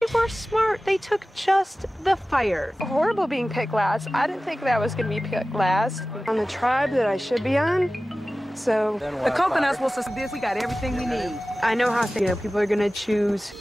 They were smart. They took just the fire. Horrible being picked last. I didn't think that was going to be picked last. On the tribe that I should be on. So The coconuts will sustain this. We got everything we need. I know how to, you know people are going to choose.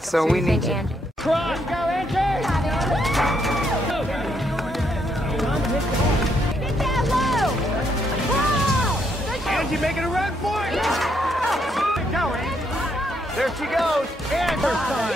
So we need to. Angie making a run for it. There she goes. And first time.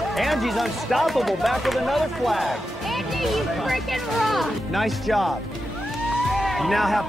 Uh, Angie's unstoppable. Back with another flag. Angie, you freaking rock! Nice job. You now have.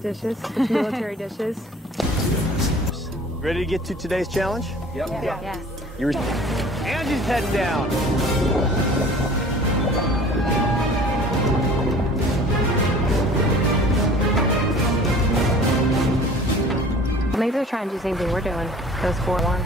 Dishes, military dishes. Ready to get to today's challenge? Yep. Yes. You're... Angie's heading down. Maybe they're trying to do the same thing we're doing. Those four one.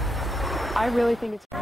I really think it's. But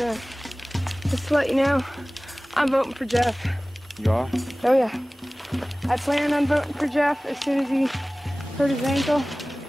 uh, just to let you know, I'm voting for Jeff. You are? Oh yeah. I plan on voting for Jeff as soon as he hurt his ankle,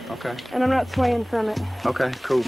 Okay. and I'm not swaying from it. Okay, cool.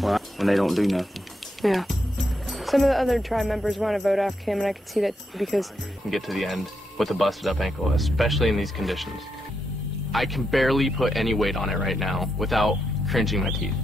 Well, when they don't do nothing. Yeah. Some of the other tribe members want to vote off Kim, and I can see that because can get to the end with a busted up ankle, especially in these conditions. I can barely put any weight on it right now without cringing my teeth.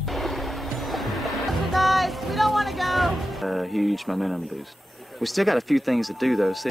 Guys, we don't want to go. A huge momentum boost. We still got a few things to do, though. See,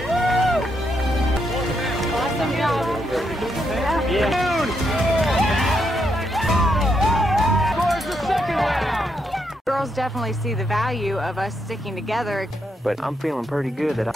Girls definitely see the value of us sticking together. but I'm feeling pretty good that I.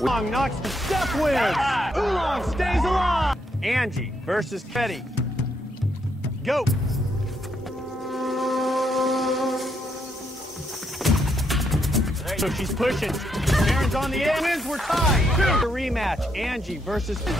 Ulong knocks the step wins. Ulong stays alive. Angie versus Betty. Go. So she's pushing. Aaron's on the end. Wins. We're tied. Two. The rematch. Angie versus Ulong.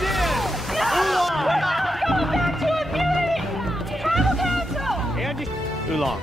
Angie. Ulong.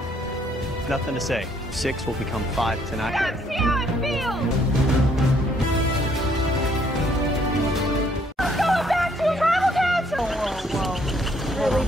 Nothing to say. Six will become five tonight.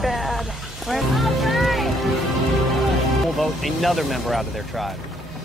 Council! really bad. We'll vote another member out of their tribe.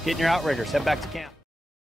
Get in your outriggers. Head back to camp.